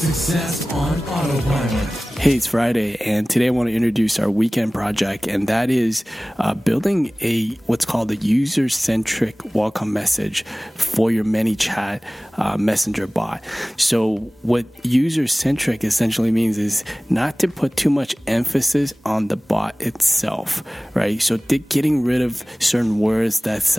Success on Autopilot. Hey, it's Friday, and today I want to introduce our weekend project, and that is uh, building a what's called a user-centric welcome message for your ManyChat uh, messenger bot. So, what user-centric essentially means is not to put too much emphasis on the bot itself, right? So, getting rid of certain words that's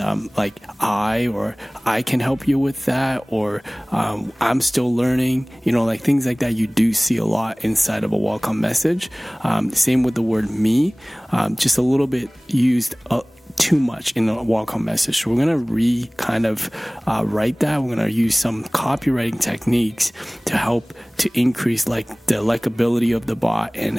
um, like "I" or "I can help you with that," or um, "I'm still learning," you know, like things like that. You do see a lot inside of a welcome message. Um, same with the word me, um, just a little bit used. Uh, too much in the welcome message. So we're gonna re kind of uh, write that. We're gonna use some copywriting techniques to help to increase like the likability of the bot and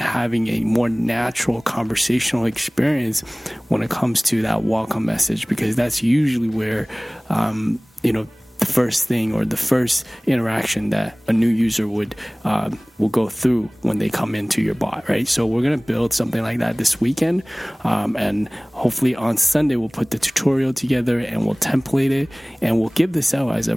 having a more natural conversational experience when it comes to that welcome message because that's usually where um, you know the first thing or the first interaction that a new user would um, will go through when they come into your bot, right? So we're gonna build something like that this weekend, um, and hopefully on Sunday we'll put the tutorial together and we'll template it and we'll give this out as a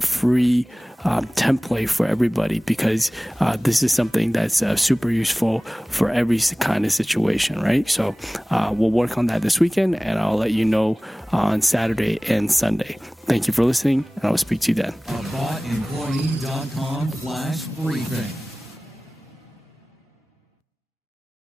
free um, template for everybody because uh, this is something that's uh, super useful for every kind of situation, right? So uh, we'll work on that this weekend and I'll let you know on Saturday and Sunday. Thank you for listening, and I will speak to you then. AboutEmployee.com slash briefing.